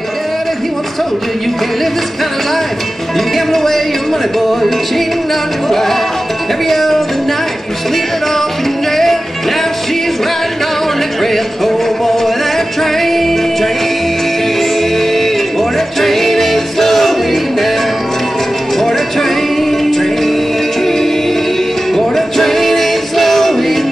Daddy, he once told you you can't live this kind of life. You gamble away your money, boy. You're cheating on your wife. Every other night you sleep it off in jail. Now she's riding on that red. Oh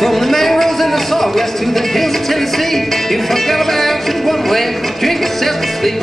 From the mangroves and the sawgrass to the hills of Tennessee, you from Alabama to one way, drink yourself to sleep.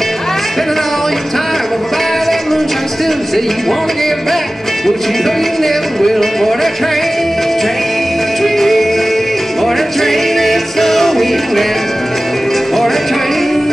Spending all your time over by that moonshine still. Say you wanna get back, but you know you never will. For that train, train, train, for that train ain't slowing down. For that train,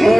for.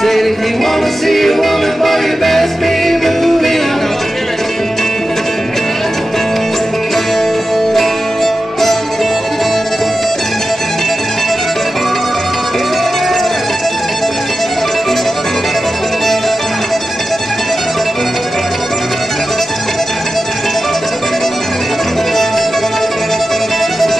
Said if you wanna see a woman, boy, you best be moving on.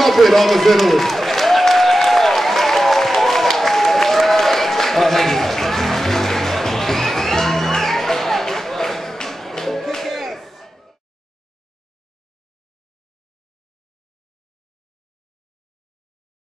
Muppet on the fiddle.